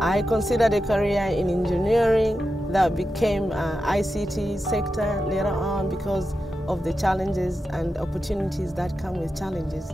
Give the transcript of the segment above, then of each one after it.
I considered a career in engineering that became uh, ICT sector later on because of the challenges and opportunities that come with challenges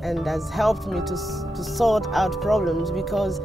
and has helped me to, to sort out problems because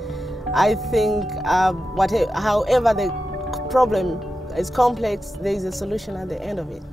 I think uh, whatever, however the problem is complex, there is a solution at the end of it.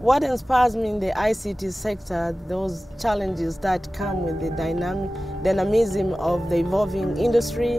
What inspires me in the ICT sector, those challenges that come with the dynamic, dynamism of the evolving industry.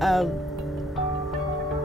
Um,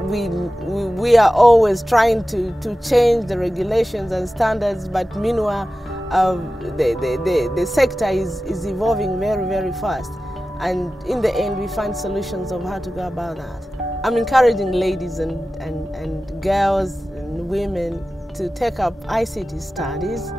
we, we, we, are always trying to, to change the regulations and standards, but meanwhile, uh, the, the, the, the sector is, is evolving very, very fast. And in the end, we find solutions of how to go about that. I'm encouraging ladies and, and, and girls and women to take up ICT studies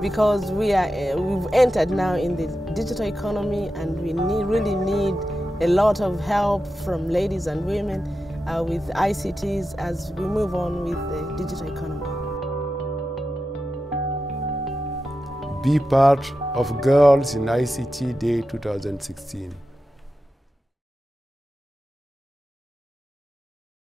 because we are uh, we've entered now in the digital economy and we need, really need a lot of help from ladies and women uh, with ICTs as we move on with the digital economy. Be part of Girls in ICT Day 2016.